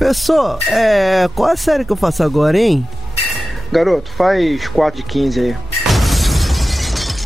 Professor, é. Qual a série que eu faço agora, hein? Garoto, faz 4 de 15 aí.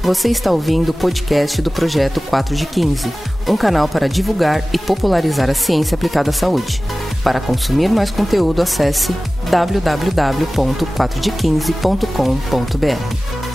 Você está ouvindo o podcast do projeto 4 de 15, um canal para divulgar e popularizar a ciência aplicada à saúde. Para consumir mais conteúdo, acesse www.4de15.com.br.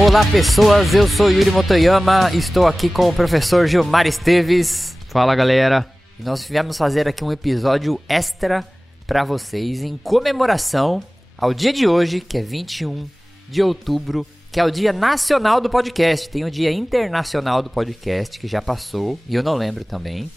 Olá pessoas, eu sou Yuri Motoyama, estou aqui com o professor Gilmar Esteves. Fala galera. E nós viemos fazer aqui um episódio extra para vocês em comemoração ao dia de hoje, que é 21 de outubro, que é o Dia Nacional do Podcast. Tem o Dia Internacional do Podcast, que já passou, e eu não lembro também.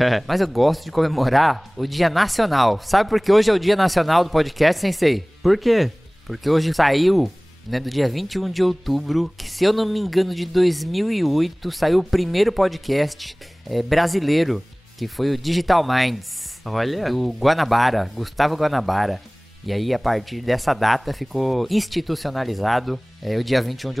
Mas eu gosto de comemorar o Dia Nacional. Sabe por que hoje é o Dia Nacional do Podcast, Sensei? Por quê? Porque hoje saiu né, do dia 21 de outubro, que se eu não me engano de 2008, saiu o primeiro podcast é, brasileiro, que foi o Digital Minds. Olha. Do Guanabara, Gustavo Guanabara. E aí, a partir dessa data, ficou institucionalizado é, o dia 21 de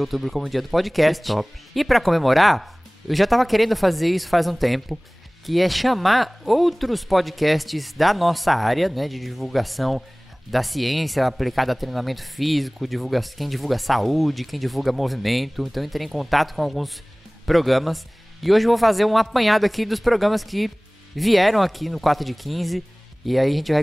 outubro como dia do podcast. Que top. E para comemorar, eu já estava querendo fazer isso faz um tempo, que é chamar outros podcasts da nossa área, né, de divulgação da ciência aplicada a treinamento físico, divulga, quem divulga saúde, quem divulga movimento. Então entrei em contato com alguns programas e hoje vou fazer um apanhado aqui dos programas que vieram aqui no 4 de 15 e aí a gente vai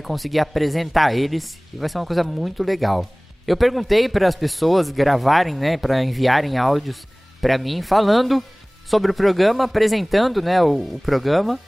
conseguir apresentar eles e vai ser uma coisa muito legal. Eu perguntei para as pessoas gravarem, né, para enviarem áudios para mim falando sobre o programa, apresentando, né, o, o programa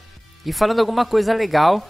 e falando alguma coisa legal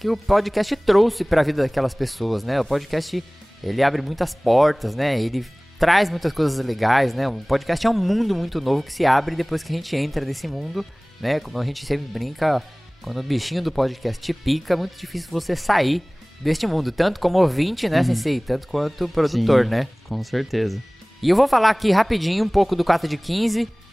que o podcast trouxe para a vida daquelas pessoas, né? O podcast ele abre muitas portas, né? Ele traz muitas coisas legais, né? O podcast é um mundo muito novo que se abre depois que a gente entra nesse mundo, né? Como a gente sempre brinca, quando o bichinho do podcast te pica, é muito difícil você sair deste mundo, tanto como ouvinte, né, uhum. Sensei, tanto quanto produtor, Sim, né? Com certeza. E eu vou falar aqui rapidinho um pouco do 4 de 15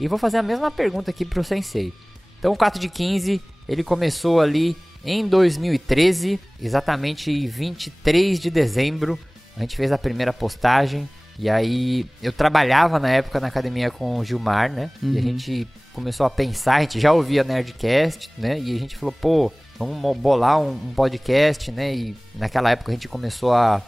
e vou fazer a mesma pergunta aqui pro Sensei. Então, o 4 de 15, ele começou ali em 2013, exatamente 23 de dezembro, a gente fez a primeira postagem. E aí eu trabalhava na época na academia com o Gilmar, né? Uhum. E a uhum. gente começou a pensar, a gente já ouvia Nerdcast, né? E a gente falou, pô, vamos bolar um, um podcast, né? E naquela época a gente começou a.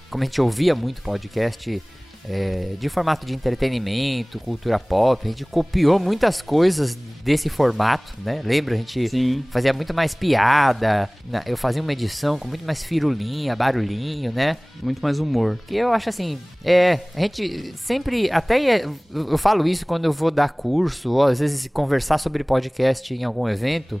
Como a gente ouvia muito podcast é, de formato de entretenimento, cultura pop. A gente copiou muitas coisas desse formato, né? Lembra? A gente Sim. fazia muito mais piada. Eu fazia uma edição com muito mais firulinha, barulhinho, né? Muito mais humor. Porque eu acho assim, é, a gente sempre, até eu falo isso quando eu vou dar curso, ou às vezes conversar sobre podcast em algum evento.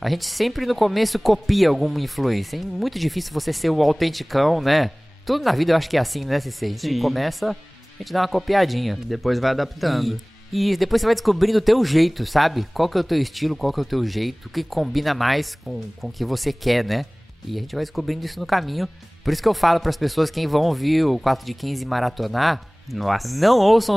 A gente sempre no começo copia alguma influência. É muito difícil você ser o autenticão, né? Tudo na vida eu acho que é assim, né, CC? A gente Sim. começa a gente dá uma copiadinha. E depois vai adaptando. E, e, depois você vai descobrindo o teu jeito, sabe? Qual que é o teu estilo, qual que é o teu jeito, o que combina mais com, com o que você quer, né? E a gente vai descobrindo isso no caminho. Por isso que eu falo para as pessoas, quem vão ouvir o 4 de 15 maratonar, Nossa. não ouçam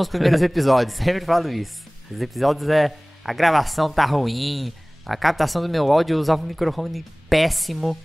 os primeiros episódios. Sempre falo isso. Os episódios é a gravação tá ruim, a captação do meu áudio eu usava um microfone péssimo.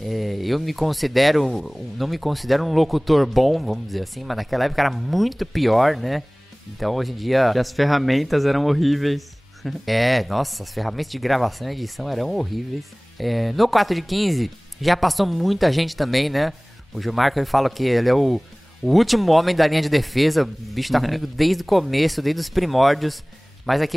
É, eu me considero, não me considero um locutor bom, vamos dizer assim, mas naquela época era muito pior, né? Então hoje em dia. E as ferramentas eram horríveis. é, nossa, as ferramentas de gravação e edição eram horríveis. É, no 4 de 15 já passou muita gente também, né? O Gilmar ele fala que ele é o, o último homem da linha de defesa. O bicho tá comigo desde o começo, desde os primórdios. Mas aqui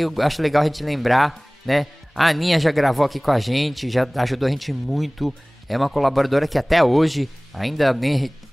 eu acho legal a gente lembrar, né? A Aninha já gravou aqui com a gente, já ajudou a gente muito. É uma colaboradora que até hoje ainda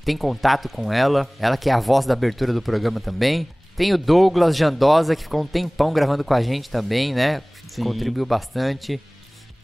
tem contato com ela. Ela que é a voz da abertura do programa também. Tem o Douglas Jandosa, que ficou um tempão gravando com a gente também, né? Sim. Contribuiu bastante.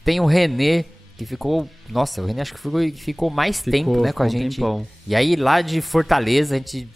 Tem o Renê, que ficou. Nossa, o Renê acho que ficou, ficou mais ficou, tempo né, com a gente. Um e aí, lá de Fortaleza, a gente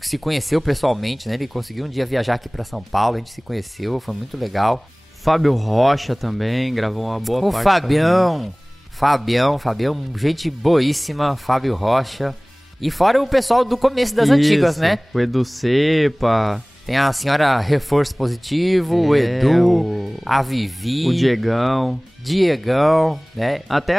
se conheceu pessoalmente, né? Ele conseguiu um dia viajar aqui para São Paulo, a gente se conheceu, foi muito legal. Fábio Rocha também gravou uma boa o parte. O Fabião, Fabião, Fabião, gente boíssima, Fábio Rocha. E fora o pessoal do começo das Isso, antigas, né? O Edu Cepa. Tem a senhora Reforço Positivo, o É, Edu, o- a Vivi, O Diegão. Diegão, né? Até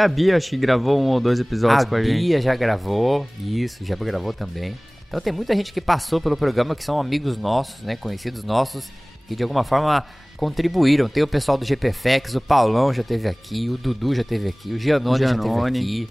a Bia, acho que gravou um ou dois episódios a com a gente. Bia já gravou, isso, já gravou também. Então tem muita gente que passou pelo programa que são amigos nossos, né, conhecidos nossos, que de alguma forma contribuíram. Tem o pessoal do GPFX, o Paulão já teve aqui, o Dudu já teve aqui, o Gianoni, já Giannone. teve aqui.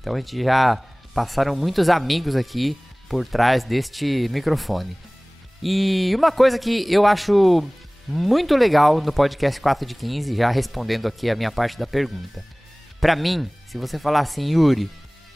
Então a gente já passaram muitos amigos aqui por trás deste microfone. E uma coisa que eu acho muito legal no podcast 4 de 15, já respondendo aqui a minha parte da pergunta. Pra mim, se você falar assim, Yuri,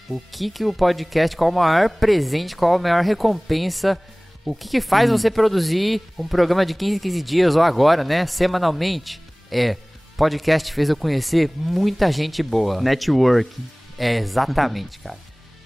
o que que o podcast, qual o maior presente, qual a maior recompensa, o que que faz você produzir um programa de 15 em 15 dias ou agora, né, semanalmente? É, o podcast fez eu conhecer muita gente boa. Networking. É, exatamente, cara.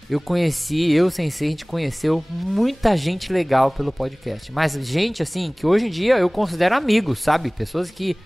Eu conheci, eu sensei, a gente conheceu muita gente legal pelo podcast. Mas gente, assim, que hoje em dia eu considero amigos, sabe? Pessoas que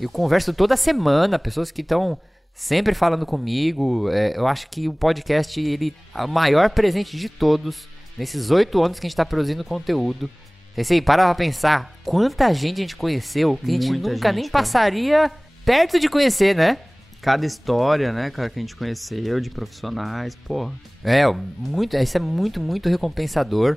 eu converso toda semana, pessoas que estão sempre falando comigo. É, eu acho que o podcast, ele é o maior presente de todos. Nesses oito anos que a gente tá produzindo conteúdo. Sensei, para pra pensar quanta gente a gente conheceu que a gente Muita nunca gente, nem cara. passaria perto de conhecer, né? Cada história, né, cara, que a gente conheceu de profissionais, porra. É, muito, isso é muito, muito recompensador.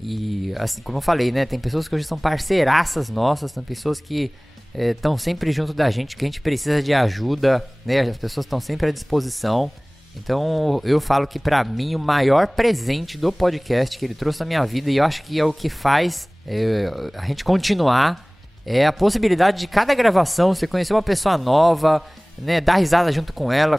E assim, como eu falei, né? Tem pessoas que hoje são parceiraças nossas, tem pessoas que estão sempre junto da gente, que a gente precisa de ajuda, né? As pessoas estão sempre à disposição. Então eu falo que pra mim o maior presente do podcast que ele trouxe na minha vida, e eu acho que é o que faz é, a gente continuar, é a possibilidade de cada gravação você conhecer uma pessoa nova, né, dar risada junto com ela,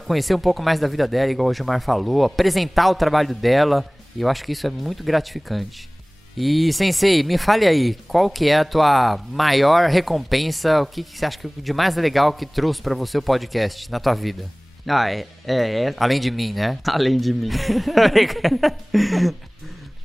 conhecer um pouco mais da vida dela, igual o Gilmar falou, apresentar o trabalho dela, e eu acho que isso é muito gratificante. E Sensei, me fale aí, qual que é a tua maior recompensa, o que, que você acha que de mais legal que trouxe pra você o podcast na tua vida? Ah, é, é, é Além de mim, né? além de mim.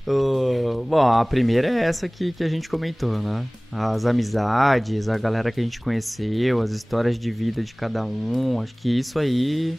O- bom, a primeira é essa que, que a gente comentou, né? As amizades, a galera que a gente conheceu, as histórias de vida de cada um. Acho que isso aí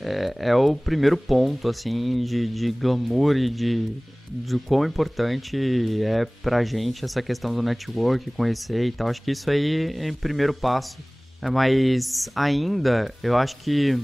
é, é o primeiro ponto, assim, de, de glamour e de, de quão importante é pra gente essa questão do network, conhecer e tal. Acho que isso aí é o primeiro passo. É, mas ainda, eu acho que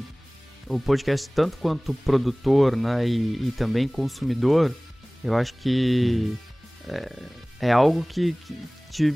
o podcast, tanto quanto produtor né, e, e também consumidor, eu acho que é, é algo que, que te,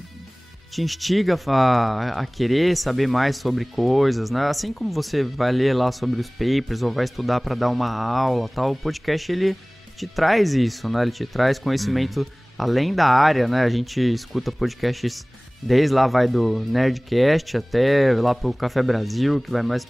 te instiga a, a querer saber mais sobre coisas, né? Assim como você vai ler lá sobre os papers ou vai estudar para dar uma aula, tal, o podcast ele te traz isso, né? Ele te traz conhecimento além da área, né? A gente escuta podcasts desde lá vai do Nerdcast até lá pro Café Brasil, que vai mais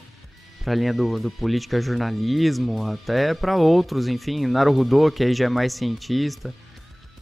para a linha do, do política jornalismo, até para outros, enfim, Naruhodô, que aí já é mais cientista.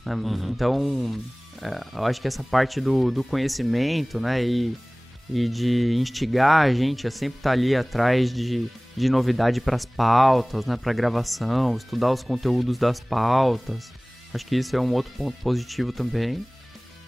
né? Então, é, eu acho que essa parte do, do conhecimento, né, e, e de instigar a gente a sempre estar ali atrás de, de novidade para as pautas, né, para gravação, estudar os conteúdos das pautas. Acho que isso é um outro ponto positivo também.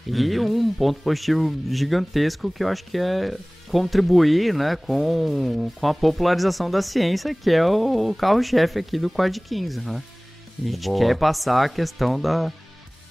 E um ponto positivo gigantesco que eu acho que é contribuir né, com, com a popularização da ciência, que é o carro-chefe aqui do Quad 15. Né? A gente Boa. quer passar a questão da,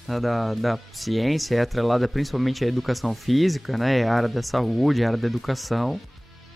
da, da, ciência, é atrelada principalmente à educação física, né, é a área da saúde, é a área da educação,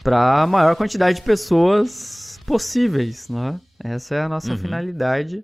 para a maior quantidade de pessoas possíveis. Né? Essa é a nossa finalidade.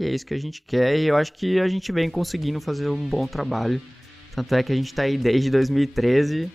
E é isso que a gente quer e eu acho que a gente vem conseguindo fazer um bom trabalho. Tanto é que a gente tá aí desde 2013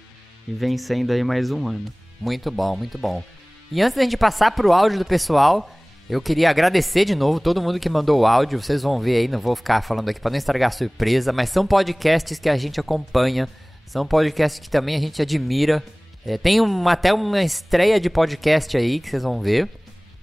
e vem sendo aí mais um ano. Muito bom, muito bom. E antes da gente passar pro áudio do pessoal, eu queria agradecer de novo todo mundo que mandou o áudio. Vocês vão ver aí, não vou ficar falando aqui para não estragar a surpresa, mas são podcasts que a gente acompanha, são podcasts que também a gente admira. É, tem uma, até uma estreia de podcast aí que vocês vão ver.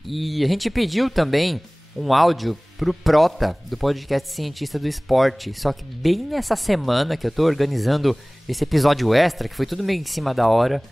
E a gente pediu também um áudio pro Prota, do podcast Cientista do Esporte. Só que bem nessa semana que eu tô organizando esse episódio extra, que foi tudo meio em cima da hora,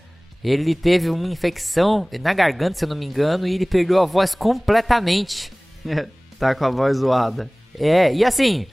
ele teve uma infecção na garganta, se eu não me engano, e ele perdeu a voz completamente. tá com a voz zoada. É, e assim,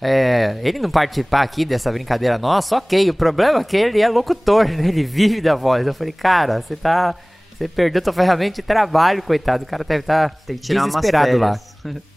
é, ele não participar aqui dessa brincadeira nossa, ok. O problema é que ele é locutor, né? ele vive da voz. Eu falei, cara, você tá. Você perdeu tua ferramenta de trabalho, coitado. O cara deve estar Tem que tirar desesperado lá.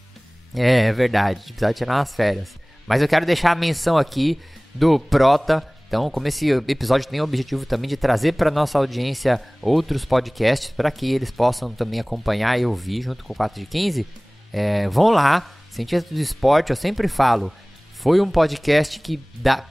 É, é verdade. Precisa tirar umas férias. Mas eu quero deixar a menção aqui do Prota, Então, como esse episódio tem o objetivo também de trazer para nossa audiência outros podcasts para que eles possam também acompanhar e ouvir junto com o 4 de 15, é, vão lá. Cientista do Esporte, eu sempre falo, foi um podcast que,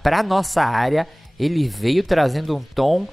para nossa área, ele veio trazendo um tom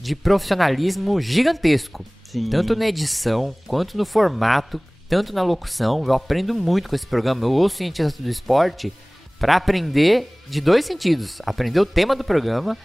de profissionalismo gigantesco. Sim. Tanto na edição, quanto no formato, tanto na locução. Eu aprendo muito com esse programa. Eu ouço Cientista do Esporte para aprender de dois sentidos: aprender o tema do programa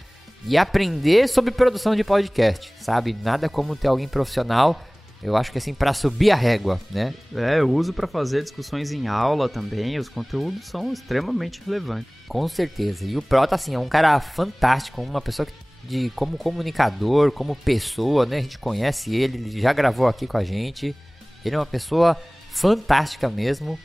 e aprender sobre produção de podcast, sabe? Nada como ter alguém profissional eu acho que assim, para subir a régua, né? É, eu uso para fazer discussões em aula também, os conteúdos são extremamente relevantes. Com certeza. E o Prota, assim, é um cara fantástico, uma pessoa que, de, como comunicador, como pessoa, né? A gente conhece ele, ele já gravou aqui com a gente. Ele é uma pessoa fantástica mesmo.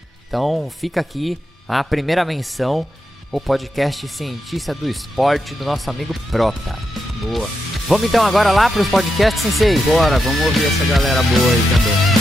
Então fica aqui a primeira menção, o podcast Cientista do Esporte do nosso amigo Prota. Boa. Vamos então agora lá para os podcasts, Sensei? Bora, vamos ouvir essa galera boa aí também.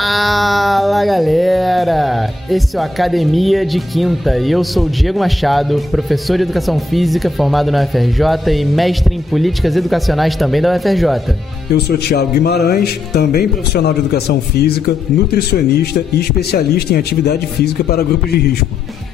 Fala galera! Esse é o Academia de Quinta e eu sou o Diego Machado, professor de Educação Física formado na UFRJ e mestre em Políticas Educacionais também da UFRJ. Eu sou Tiago Guimarães, também profissional de Educação Física, nutricionista e especialista em atividade física para grupos de risco.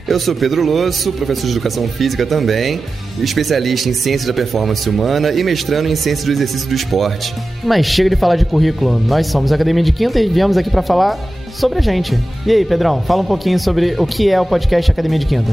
Eu sou Pedro Losso, professor de Educação Física também, especialista em Ciência da Performance Humana e mestrando em Ciência do Exercício do Esporte. Mas chega de falar de currículo, nós somos a Academia de Quinta e viemos aqui para falar sobre a gente. E aí, Pedrão, fala um pouquinho sobre o que é o podcast Academia de Quinta.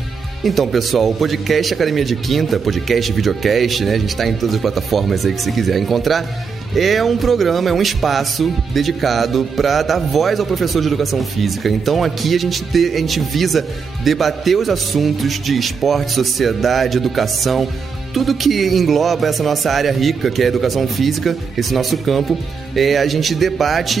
Então, pessoal, o podcast Academia de Quinta, podcast, videocast, né? A gente está em todas as plataformas aí que você quiser encontrar é um programa, é um espaço dedicado para dar voz ao professor de educação física. Então aqui a gente, te, a gente visa debater os assuntos de esporte, sociedade, educação, tudo que engloba essa nossa área rica, que é a educação física, esse nosso campo, é, a gente debate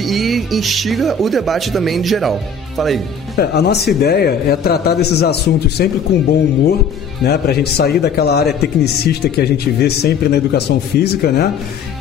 e instiga o debate também de geral. Fala aí. É, a nossa ideia é tratar desses assuntos sempre com bom humor, né, para a gente sair daquela área tecnicista que a gente vê sempre na educação física, né,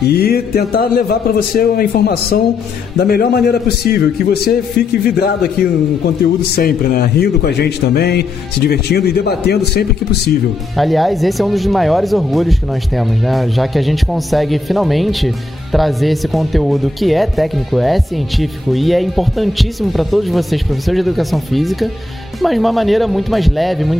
e tentar levar para você uma informação da melhor maneira possível, que você fique vidrado aqui no conteúdo sempre, né, rindo com a gente também, se divertindo e debatendo sempre que possível. Aliás, esse é um dos maiores orgulhos que nós temos, né, já que a gente consegue finalmente trazer esse conteúdo que é técnico, é científico e é importantíssimo para todos vocês, professores de educação física, mas de uma maneira muito mais leve, muito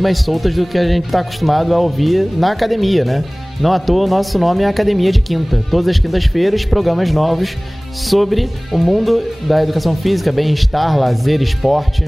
mais solta do que a gente está acostumado a ouvir na academia, né? Não à toa, nosso nome é Academia de Quinta. Todas as quintas-feiras, programas novos sobre o mundo da educação física, bem-estar, lazer, esporte.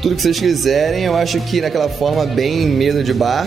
Tudo que vocês quiserem, eu acho que naquela forma bem medo de bar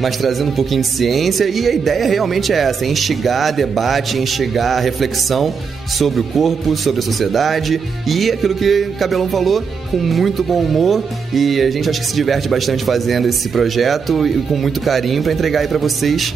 mas trazendo um pouquinho de ciência. E a ideia realmente é essa: é instigar debate, instigar reflexão sobre o corpo, sobre a sociedade e aquilo que o Cabelão falou, com muito bom humor. E a gente acha que se diverte bastante fazendo esse projeto e com muito carinho para entregar aí para vocês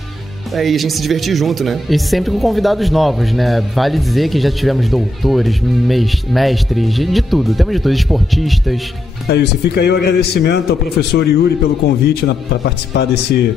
aí a gente se divertir junto, né? E sempre com convidados novos, né? Vale dizer que já tivemos doutores, mestres, de, de tudo. Temos de tudo, esportistas. É isso. Fica aí o agradecimento ao professor Yuri pelo convite para participar desse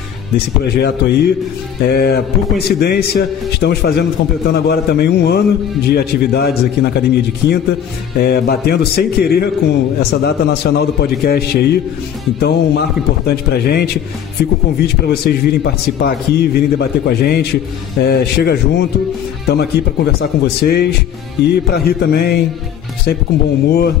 desse projeto aí. É, por coincidência, estamos fazendo, completando agora também um ano de atividades aqui na Academia de Quinta, é, batendo sem querer com essa data nacional do podcast aí. Então, um marco importante para a gente. Fica o convite para vocês virem participar aqui, virem debater com a gente. É, chega junto, estamos aqui para conversar com vocês e para rir também, sempre com bom humor,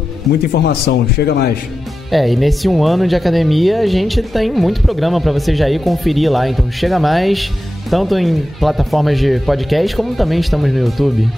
muita informação. Chega mais. É, e nesse um ano de academia a gente tem muito programa para você já ir conferir lá. Então chega mais, tanto em plataformas de podcast como também estamos no YouTube.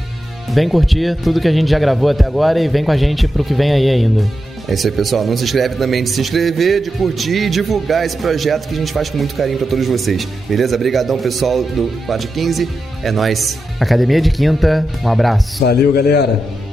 Vem curtir tudo que a gente já gravou até agora e vem com a gente pro que vem aí ainda. É isso aí, pessoal. Não se inscreve também de se inscrever, de curtir e divulgar esse projeto que a gente faz com muito carinho para todos vocês. Beleza? Obrigadão, pessoal do 415. É nós. Academia de Quinta, um abraço. Valeu, galera.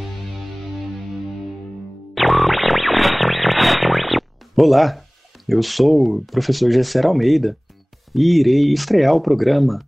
Olá, eu sou o professor Gesser Almeida e irei estrear o programa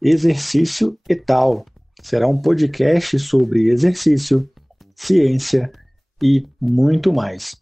Exercício e Tal. Será um podcast sobre exercício, ciência e muito mais.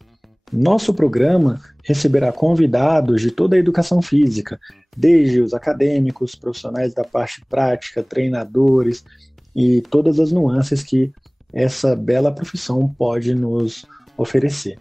Nosso programa receberá convidados de toda a educação física, desde os acadêmicos, profissionais da parte prática, treinadores e todas as nuances que essa bela profissão pode nos oferecer.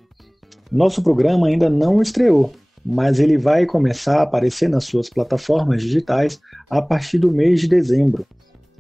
Nosso programa ainda não estreou, mas ele vai começar a aparecer nas suas plataformas digitais a partir do mês de dezembro.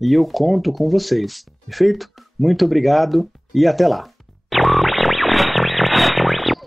E eu conto com vocês. Perfeito? Muito obrigado e até lá.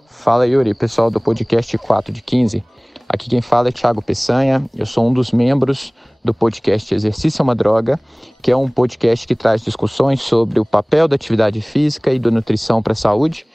Fala Yuri, pessoal do podcast 4 de 15. Aqui quem fala é Thiago Peçanha, eu sou um dos membros do podcast Exercício é uma Droga, que é um podcast que traz discussões sobre o papel da atividade física e da nutrição para a saúde.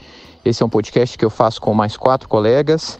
Esse é um podcast que eu faço com mais quatro colegas,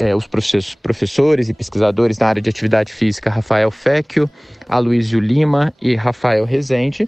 é, os professores e pesquisadores na área de atividade física, Rafael Fecchio, Aloysio Lima e Rafael Rezende.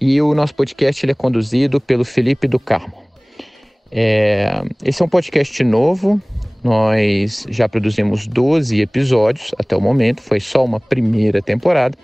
E o nosso podcast ele é conduzido pelo Felipe do Carmo. É, esse é um podcast novo, nós já produzimos 12 episódios até o momento, foi só uma primeira temporada,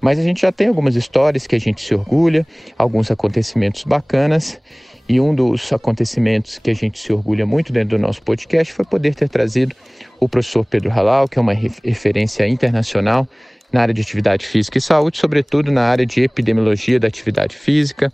mas a gente já tem algumas histórias que a gente se orgulha, alguns acontecimentos bacanas. E um dos acontecimentos que a gente se orgulha muito dentro do nosso podcast foi poder ter trazido o professor Pedro Halal, que é uma referência internacional na área de atividade física e saúde, sobretudo na área de epidemiologia da atividade física,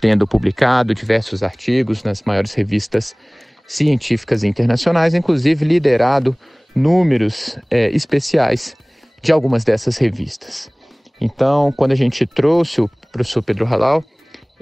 tendo publicado diversos artigos nas maiores revistas científicas internacionais, inclusive liderado números é, especiais de algumas dessas revistas. Então, quando a gente trouxe o professor Pedro Halal,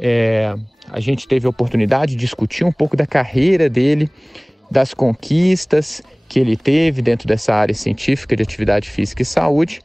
é, a gente teve a oportunidade de discutir um pouco da carreira dele, das conquistas que ele teve dentro dessa área científica de atividade física e saúde.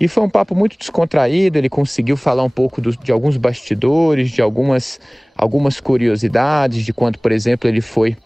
E foi um papo muito descontraído, ele conseguiu falar um pouco do, de alguns bastidores, de algumas, algumas curiosidades, de quando, por exemplo, ele foi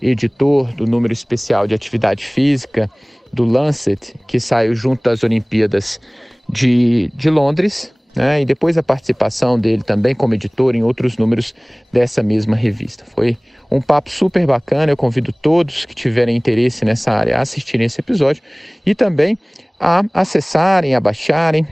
editor do número especial de atividade física do Lancet, que saiu junto das Olimpíadas de, de Londres, né? e depois a participação dele também como editor em outros números dessa mesma revista. Foi um papo super bacana, eu convido todos que tiverem interesse nessa área a assistirem esse episódio e também a acessarem, a baixarem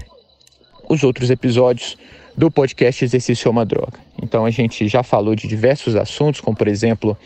os outros episódios do podcast Exercício é uma Droga. Então a gente já falou de diversos assuntos, como por exemplo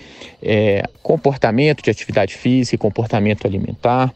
é, comportamento de atividade física comportamento alimentar.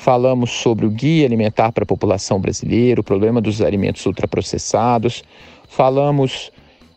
Falamos sobre o guia alimentar para a população brasileira, o problema dos alimentos ultraprocessados. Falamos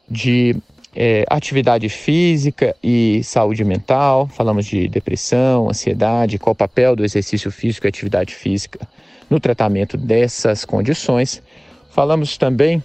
de é, atividade física e saúde mental. Falamos de depressão, ansiedade, qual o papel do exercício físico e atividade física no tratamento dessas condições. Falamos também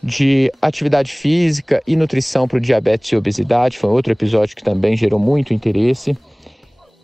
de atividade física e nutrição para o diabetes e obesidade, foi outro episódio que também gerou muito interesse.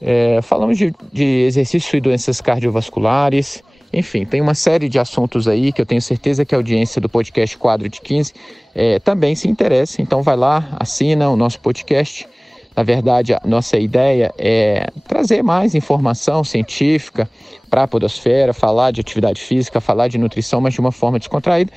É, falamos de, de exercício e doenças cardiovasculares, enfim, tem uma série de assuntos aí que eu tenho certeza que a audiência do podcast Quadro de 15 é, também se interessa. Então vai lá, assina o nosso podcast. Na verdade, a nossa ideia é trazer mais informação científica para a podosfera, falar de atividade física, falar de nutrição, mas de uma forma descontraída,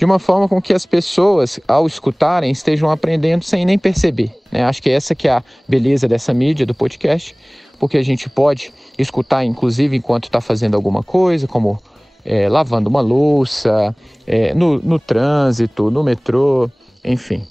de uma forma com que as pessoas, ao escutarem, estejam aprendendo sem nem perceber. Né? Acho que essa que é a beleza dessa mídia, do podcast, porque a gente pode escutar, inclusive, enquanto está fazendo alguma coisa, como é, lavando uma louça, é, no, no trânsito, no metrô, enfim.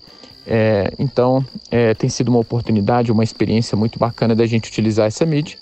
É, então, é, tem sido uma oportunidade, uma experiência muito bacana da gente utilizar essa mídia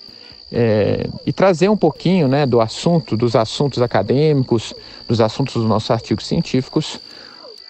é, e trazer um pouquinho né, do assunto, dos assuntos acadêmicos, dos assuntos dos nossos artigos científicos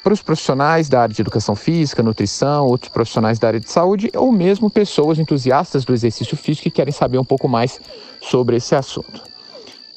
para os profissionais da área de educação física, nutrição, outros profissionais da área de saúde ou mesmo pessoas entusiastas do exercício físico que querem saber um pouco mais sobre esse assunto.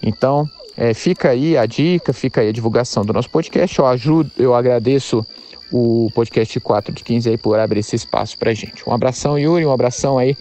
Então, é, fica aí a dica, fica aí a divulgação do nosso podcast. Eu ajudo, eu agradeço o podcast 4 de 15 aí por abrir esse espaço para gente. Um abração, Yuri, um abração aí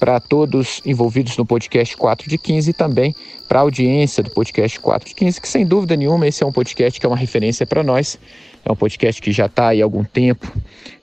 para todos envolvidos no podcast 4 de 15 e também para a audiência do podcast 4 de 15, que sem dúvida nenhuma esse é um podcast que é uma referência para nós. É um podcast que já está aí há algum tempo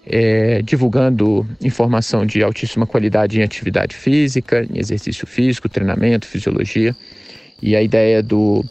é, divulgando informação de altíssima qualidade em atividade física, em exercício físico, treinamento, fisiologia. E a ideia do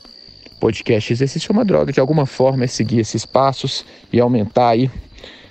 podcast Exercício é uma Droga, de alguma forma, é seguir esses passos e aumentar aí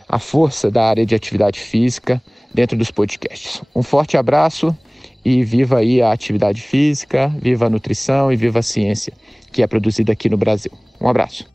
a força da área de atividade física dentro dos podcasts. Um forte abraço e viva aí a atividade física, viva a nutrição e viva a ciência que é produzida aqui no Brasil. Um abraço.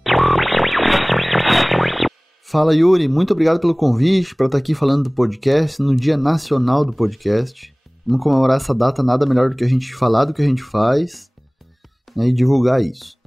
Fala Yuri, muito obrigado pelo convite para estar aqui falando do podcast no Dia Nacional do Podcast. Vamos comemorar essa data, nada melhor do que a gente falar do que a gente faz né, e divulgar isso.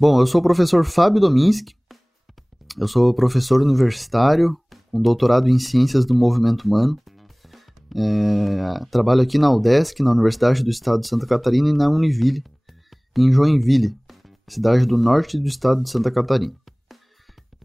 Bom, eu sou o professor Fábio Dominski, eu sou professor universitário, com doutorado em Ciências do Movimento Humano. É, trabalho aqui na UDESC, na Universidade do Estado de Santa Catarina, e na Univille, em Joinville, cidade do norte do estado de Santa Catarina.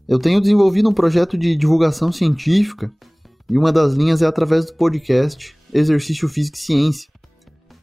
Eu tenho desenvolvido um projeto de divulgação científica e uma das linhas é através do podcast Exercício Físico e Ciência,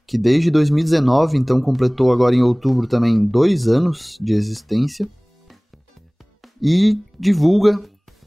que desde 2019, então completou agora em outubro também dois anos de existência e divulga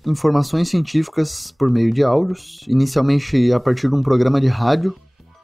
informações científicas por meio de áudios, inicialmente a partir de um programa de rádio.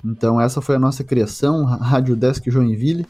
Então essa foi a nossa criação, Rádio Desk Joinville,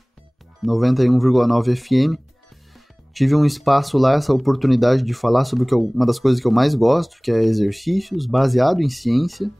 91,9 FM. Tive um espaço lá, essa oportunidade de falar sobre eu, uma das coisas que eu mais gosto, que é exercícios baseado em ciência.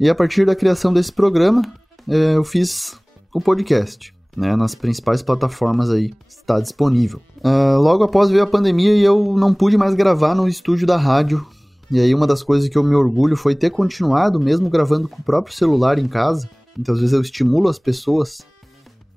E a partir da criação desse programa, é, eu fiz o podcast, né, nas principais plataformas aí está disponível. Uh, logo após veio a pandemia e eu não pude mais gravar no estúdio da rádio. E aí uma das coisas que eu me orgulho foi ter continuado, mesmo gravando com o próprio celular em casa. Então às vezes eu estimulo as pessoas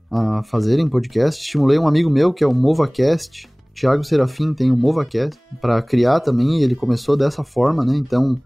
a fazerem podcast. Estimulei um amigo meu que é o MovaCast, Thiago Serafim tem o MovaCast para criar também. ele começou dessa forma, né? Então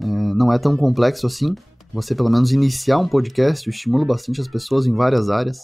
é, não é tão complexo assim. Você pelo menos iniciar um podcast, eu estimulo bastante as pessoas em várias áreas.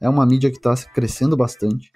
É uma mídia que está crescendo bastante.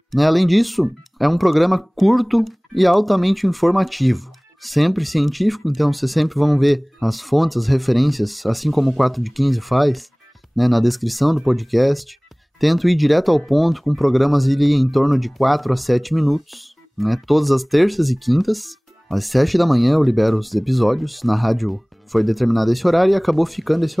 Né? Além disso, é um programa curto e altamente informativo. Sempre científico, então vocês sempre vão ver as fontes, as referências, assim como o 4 de 15 faz, né, na descrição do podcast. Tento ir direto ao ponto com programas ali em torno de 4 a 7 minutos, né, todas as terças e quintas. Às 7 da manhã eu libero os episódios. Na rádio foi determinado esse horário e acabou ficando esse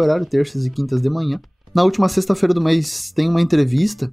horário, terças e quintas de manhã. Na última sexta-feira do mês tem uma entrevista,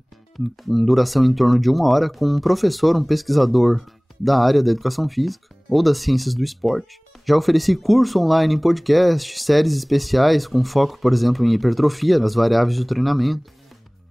em duração em torno de uma hora, com um professor, um pesquisador da área da educação física ou das ciências do esporte. Já ofereci curso online em podcast, séries especiais com foco, por exemplo, em hipertrofia, nas variáveis do treinamento.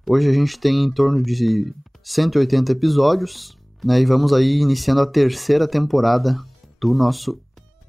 Hoje a gente tem em torno de 180 episódios, né, e vamos aí iniciando a terceira temporada do nosso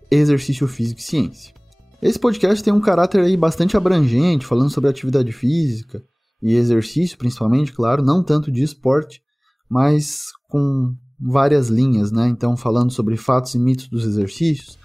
exercício físico e ciência. Esse podcast tem um caráter aí bastante abrangente, falando sobre atividade física e exercício, principalmente, claro, não tanto de esporte, mas com várias linhas, né? Então, falando sobre fatos e mitos dos exercícios,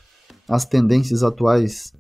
as tendências atuais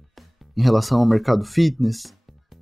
em relação ao mercado fitness,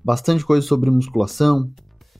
bastante coisa sobre musculação,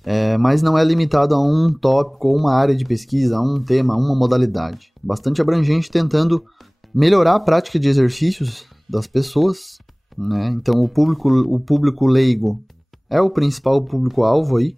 é, mas não é limitado a um tópico ou uma área de pesquisa, a um tema, a uma modalidade. Bastante abrangente, tentando melhorar a prática de exercícios das pessoas né? Então o público, o público leigo é o principal público-alvo aí,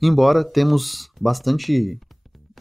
embora temos bastante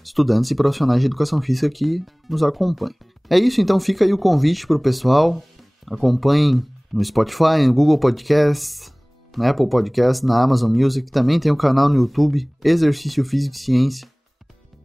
estudantes e profissionais de educação física que nos acompanham. É isso, então fica aí o convite para o pessoal. Acompanhem no Spotify, no Google Podcast, na Apple Podcast, na Amazon Music. Também tem o canal no YouTube, Exercício Físico e Ciência.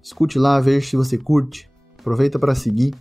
Escute lá, veja se você curte. Aproveita para seguir.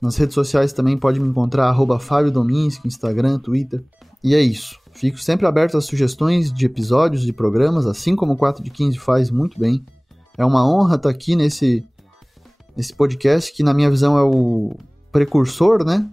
Nas redes sociais também pode me encontrar, arroba Fábio Dominski, Instagram, Twitter. E é isso. Fico sempre aberto a sugestões de episódios de programas, assim como o 4 de 15 faz muito bem. É uma honra estar aqui nesse, nesse podcast, que na minha visão é o precursor, né?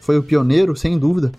Foi o pioneiro, sem dúvida,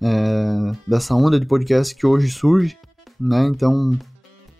é, dessa onda de podcast que hoje surge, né? Então,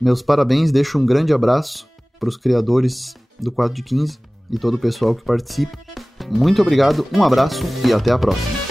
meus parabéns, deixo um grande abraço para os criadores do 4 de 15 e todo o pessoal que participa. Muito obrigado, um abraço e até a próxima.